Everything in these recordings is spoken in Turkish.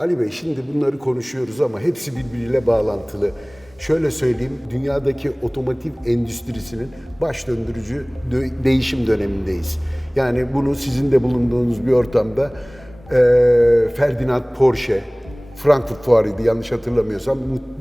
Ali Bey şimdi bunları konuşuyoruz ama hepsi birbiriyle bağlantılı. Şöyle söyleyeyim, dünyadaki otomotiv endüstrisinin baş döndürücü dö- değişim dönemindeyiz. Yani bunu sizin de bulunduğunuz bir ortamda eee, Ferdinand Porsche, Frankfurt Fuarı'ydı yanlış hatırlamıyorsam,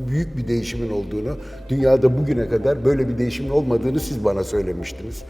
büyük bir değişimin olduğunu, dünyada bugüne kadar böyle bir değişimin olmadığını siz bana söylemiştiniz.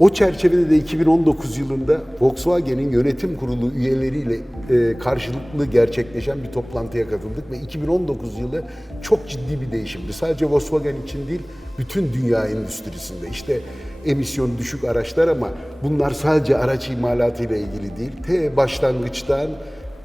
O çerçevede de 2019 yılında Volkswagen'in yönetim kurulu üyeleriyle e, karşılıklı gerçekleşen bir toplantıya katıldık ve 2019 yılı çok ciddi bir değişimdi. Sadece Volkswagen için değil, bütün dünya endüstrisinde. İşte emisyon düşük araçlar ama bunlar sadece araç imalatıyla ilgili değil. Te başlangıçtan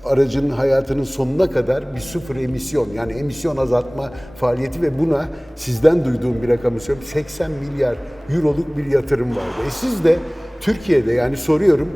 aracın hayatının sonuna kadar bir sıfır emisyon yani emisyon azaltma faaliyeti ve buna sizden duyduğum bir rakamı söyleyeyim 80 milyar euroluk bir yatırım vardı. E siz de Türkiye'de yani soruyorum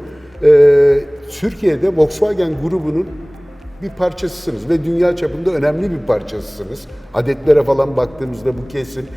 e, Türkiye'de Volkswagen grubunun bir parçasısınız ve dünya çapında önemli bir parçasısınız. Adetlere falan baktığımızda bu kesin.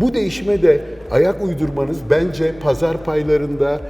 Bu değişime de ayak uydurmanız bence pazar paylarında,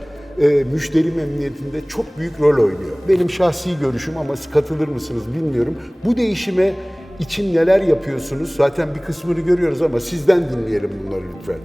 e, müşteri memnuniyetinde çok büyük rol oynuyor. Benim şahsi görüşüm ama katılır mısınız bilmiyorum. Bu değişime için neler yapıyorsunuz? Zaten bir kısmını görüyoruz ama sizden dinleyelim bunları lütfen.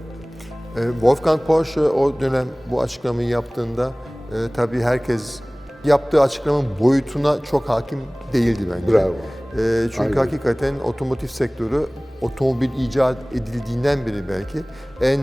E, Wolfgang Porsche o dönem bu açıklamayı yaptığında e, tabii herkes yaptığı açıklamanın boyutuna çok hakim değildi bence. Bravo. E, çünkü Aynen. hakikaten otomotiv sektörü otomobil icat edildiğinden beri belki en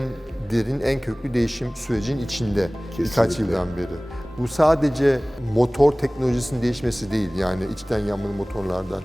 derin, en köklü değişim sürecinin içinde birkaç Kesinlikle. yıldan beri. Bu sadece motor teknolojisinin değişmesi değil yani içten yanmalı motorlardan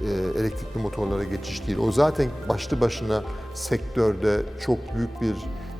e, elektrikli motorlara geçiş değil. O zaten başlı başına sektörde çok büyük bir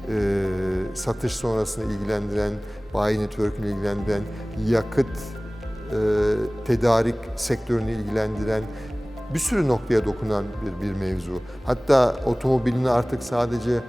e, satış sonrasını ilgilendiren, bayi network'ünü ilgilendiren, yakıt e, tedarik sektörünü ilgilendiren bir sürü noktaya dokunan bir, bir mevzu. Hatta otomobilini artık sadece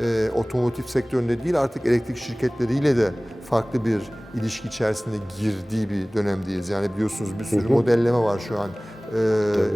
e, otomotiv sektöründe değil artık elektrik şirketleriyle de farklı bir ilişki içerisinde girdiği bir dönemdeyiz. Yani biliyorsunuz bir sürü modelleme var şu an. E,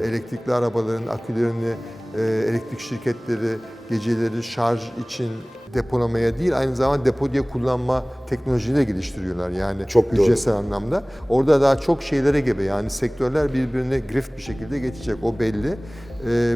elektrikli arabaların akülerini e, elektrik şirketleri geceleri şarj için depolamaya değil aynı zamanda depo diye kullanma teknolojileri de geliştiriyorlar yani Çok hücresel anlamda. Orada daha çok şeylere gebe yani sektörler birbirine grift bir şekilde geçecek o belli. Ee,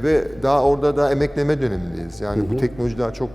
ve daha orada da emekleme dönemindeyiz. Yani bu teknoloji daha çok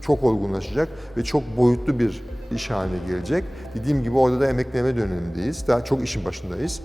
çok olgunlaşacak ve çok boyutlu bir iş haline gelecek. Dediğim gibi orada da emekleme dönemindeyiz. Daha çok işin başındayız.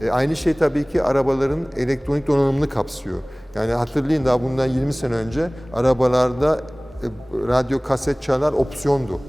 E, aynı şey tabii ki arabaların elektronik donanımını kapsıyor. Yani hatırlayın daha bundan 20 sene önce arabalarda e, radyo kaset çalar opsiyondu.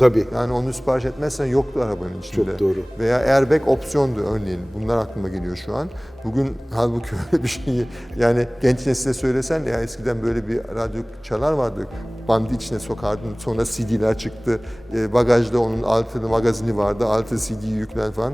Tabii. Yani onu sipariş etmezsen yoktu arabanın içinde. Çok doğru. Veya airbag opsiyondu örneğin. Bunlar aklıma geliyor şu an. Bugün halbuki öyle bir şeyi yani genç nesile söylesen de ya eskiden böyle bir radyo çalar vardı. Bandı içine sokardın. Sonra CD'ler çıktı. E, bagajda onun altı magazini vardı. Altı CD'yi yüklen falan.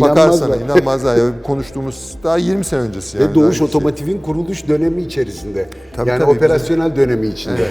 Bakarsan İnanmazlar. inanmazlar. ya konuştuğumuz daha 20 sene öncesi yani. Ve Doğuş Daha şey. Otomotiv'in kuruluş dönemi içerisinde. Tabii, yani tabii, operasyonel dönemi içinde.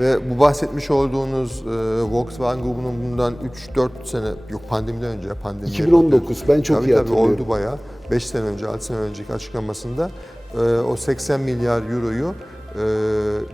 Ve bu bahsetmiş olduğunuz e, Volkswagen grubunun bundan 3-4 sene, yok pandemiden önce, pandemi 2019, ben çok tabii, iyi tabii, hatırlıyorum. oldu bayağı. 5 sene önce, 6 sene önceki açıklamasında e, o 80 milyar euroyu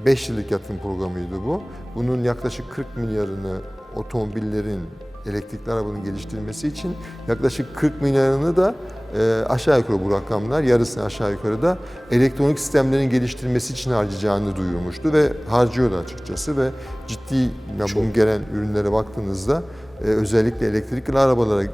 5 yıllık yatırım programıydı bu. Bunun yaklaşık 40 milyarını otomobillerin, elektrikli arabanın geliştirilmesi için yaklaşık 40 milyarını da e, aşağı yukarı bu rakamlar, yarısını aşağı yukarı da elektronik sistemlerin geliştirilmesi için harcayacağını duyurmuştu ve harcıyordu açıkçası ve ciddi ya bunun gelen ürünlere baktığınızda e, özellikle elektrikli arabalara e,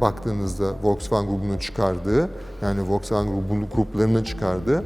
baktığınızda Volkswagen grubunun çıkardığı yani Volkswagen grubunun gruplarının çıkardığı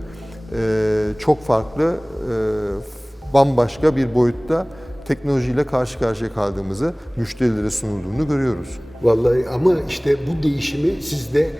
e, çok farklı e, bambaşka bir boyutta teknolojiyle karşı karşıya kaldığımızı müşterilere sunulduğunu görüyoruz. Vallahi ama işte bu değişimi siz de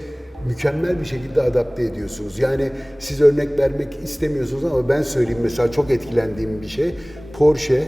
mükemmel bir şekilde adapte ediyorsunuz. Yani siz örnek vermek istemiyorsunuz ama ben söyleyeyim mesela çok etkilendiğim bir şey. Porsche e,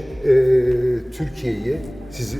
Türkiye'yi, siz e,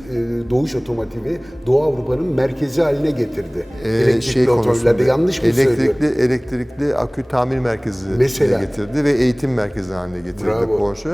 Doğuş Otomotiv'i Doğu Avrupa'nın merkezi haline getirdi. Ee, Elektrikli otomobillerde yanlış mı elektrikli, söylüyorum? Elektrikli akü tamir merkezi Mesela. haline getirdi ve eğitim merkezi haline getirdi Bravo. Porsche.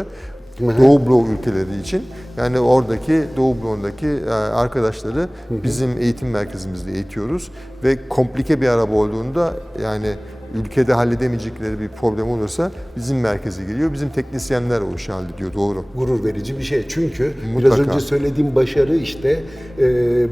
Doğu Bloğu ülkeleri için yani oradaki Doğu Bloğu'ndaki e, arkadaşları bizim eğitim merkezimizde eğitiyoruz ve komplike bir araba olduğunda yani ülkede halledemeyecekleri bir problem olursa bizim merkeze geliyor. Bizim teknisyenler o işi hallediyor. Doğru. gurur verici bir şey. Çünkü biraz Mutlaka. önce söylediğim başarı işte e,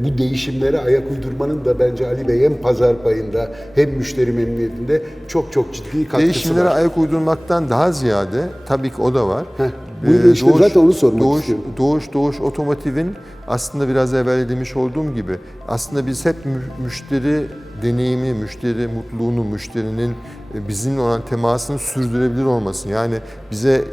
bu değişimlere ayak uydurmanın da bence Ali Bey hem pazar payında hem müşteri memnuniyetinde çok çok ciddi katkısı Değişimlere var. ayak uydurmaktan daha ziyade tabii ki o da var. Heh, buyurun işte zaten onu sormak Doğuş, istiyorum. Doğuş, Doğuş Otomotiv'in aslında biraz evvel de demiş olduğum gibi aslında biz hep mü- müşteri deneyimi, müşteri mutluluğunu, müşterinin e, bizimle olan temasını sürdürebilir olmasını yani bize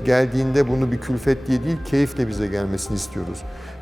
geldiğinde bunu bir külfet diye değil keyifle bize gelmesini istiyoruz.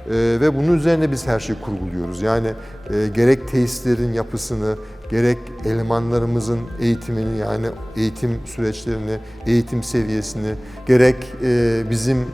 Ee, ve bunun üzerine biz her şeyi kurguluyoruz. Yani e, gerek tesislerin yapısını, gerek elemanlarımızın eğitimini yani eğitim süreçlerini, eğitim seviyesini, gerek e, bizim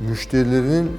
müşterilerin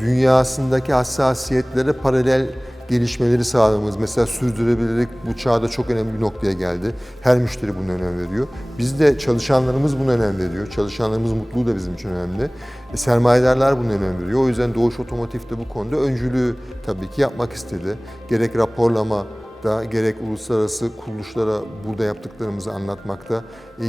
dünyasındaki hassasiyetlere paralel gelişmeleri sağlamamız. Mesela sürdürülebilirlik bu çağda çok önemli bir noktaya geldi. Her müşteri buna önem veriyor. Biz de çalışanlarımız buna önem veriyor. Çalışanlarımız mutluluğu da bizim için önemli. E, sermayedarlar buna önem veriyor. O yüzden Doğuş Otomotiv de bu konuda öncülüğü tabii ki yapmak istedi. Gerek raporlama, da gerek uluslararası kuruluşlara burada yaptıklarımızı anlatmakta, e,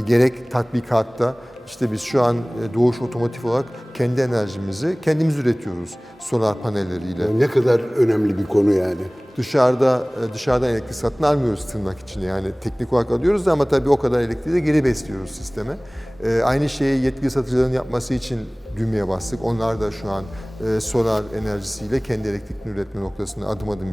gerek tatbikatta işte biz şu an e, Doğuş Otomotiv olarak kendi enerjimizi kendimiz üretiyoruz solar panelleriyle. Ne kadar önemli bir konu yani. Dışarıda e, dışarıdan elektrik satın almıyoruz tırnak içinde yani teknik olarak alıyoruz ama tabii o kadar elektriği de geri besliyoruz sisteme. E, aynı şeyi yetkili satıcıların yapması için düğmeye bastık. Onlar da şu an e, solar enerjisiyle kendi elektrikini üretme noktasında adım adım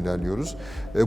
ilerliyoruz.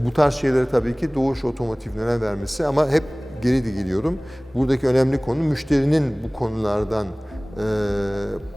Bu tarz şeylere tabii ki Doğuş Otomotiv'in önem vermesi ama hep geri de geliyorum. Buradaki önemli konu müşterinin bu konulardan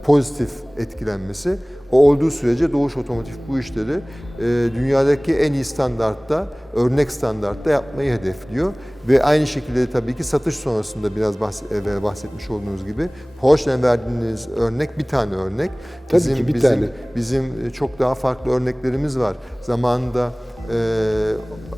pozitif etkilenmesi. O olduğu sürece Doğuş Otomotiv bu işleri e, dünyadaki en iyi standartta, örnek standartta yapmayı hedefliyor. Ve aynı şekilde de tabii ki satış sonrasında biraz bahs evvel bahsetmiş olduğunuz gibi Porsche'den verdiğiniz örnek bir tane örnek. Tabii ki bir bizim, tane. Bizim çok daha farklı örneklerimiz var. Zamanında e,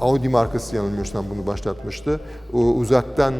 Audi markası yanılmıyorsam bunu başlatmıştı. Uzaktan e,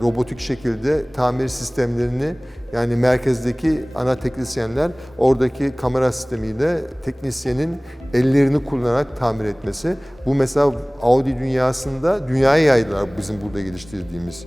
robotik şekilde tamir sistemlerini yani merkezdeki ana teknisyenler oradaki kamera sistemiyle teknisyenin ellerini kullanarak tamir etmesi. Bu mesela Audi dünyasında dünyaya yaydılar bizim burada geliştirdiğimiz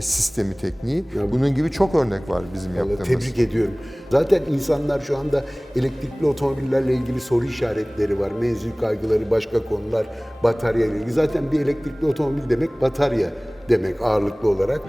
sistemi, tekniği. Bunun gibi çok örnek var bizim yaptığımız. tebrik ediyorum. Zaten insanlar şu anda elektrikli otomobillerle ilgili soru işaretleri var. Menzil kaygıları, başka konular, batarya ile ilgili. Zaten bir elektrikli otomobil demek batarya demek ağırlıklı olarak.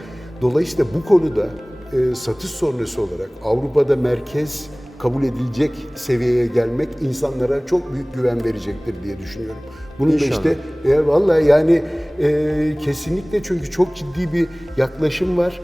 Dolayısıyla bu konuda e, satış sonrası olarak Avrupa'da merkez kabul edilecek seviyeye gelmek insanlara çok büyük güven verecektir diye düşünüyorum. Bunun İnşallah. da işte e, vallahi yani e, kesinlikle çünkü çok ciddi bir yaklaşım var.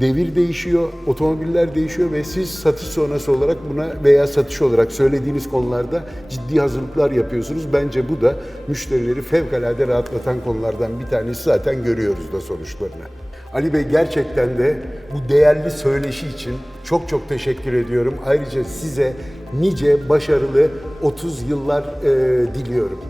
Devir değişiyor, otomobiller değişiyor ve siz satış sonrası olarak buna veya satış olarak söylediğiniz konularda ciddi hazırlıklar yapıyorsunuz. Bence bu da müşterileri fevkalade rahatlatan konulardan bir tanesi zaten görüyoruz da sonuçlarını. Ali Bey gerçekten de bu değerli söyleşi için çok çok teşekkür ediyorum. Ayrıca size nice başarılı 30 yıllar e, diliyorum.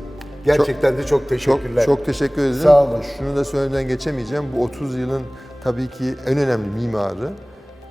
Gerçekten de çok Çok, teşekkürler. çok teşekkür ederim. Sağ olun. Şunu da söylemeden geçemeyeceğim. Bu 30 yılın tabii ki en önemli mimarı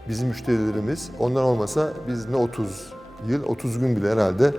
bizim müşterilerimiz. Onlar olmasa biz ne 30 yıl, 30 gün bile herhalde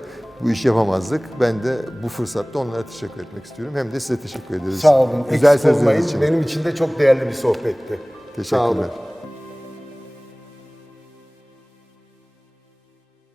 bu işi yapamazdık. Ben de bu fırsatta onlara teşekkür etmek istiyorum. Hem de size teşekkür ederiz. Sağ olun. Güzel Eksik olmayın. sözleriniz için. Benim için de çok değerli bir sohbetti. Sağ olun. Teşekkürler.